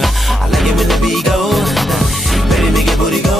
I like it when the beat go. Baby, make your booty go.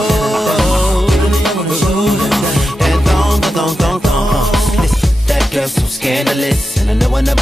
That thong, that thong, thong, thong. That girl so scandalous, and I know I know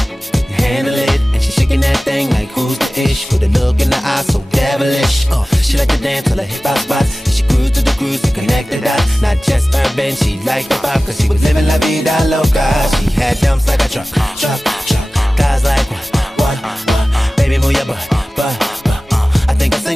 handle it. And she's shaking that thing like who's the ish with a look in the eye so devilish. Uh, she like to dance till her hip hop spots. And she cruise to the cruise to connect the dots. Not just urban, she like the pop, cause she was living la vida loca. She had dumps like a truck, truck, truck.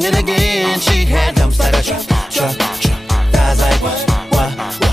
sing again. She had dumps like a cha cha cha, thighs like what what.